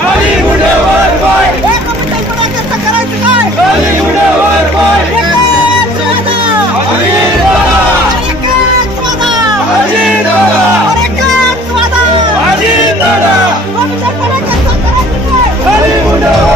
Hari Buddha!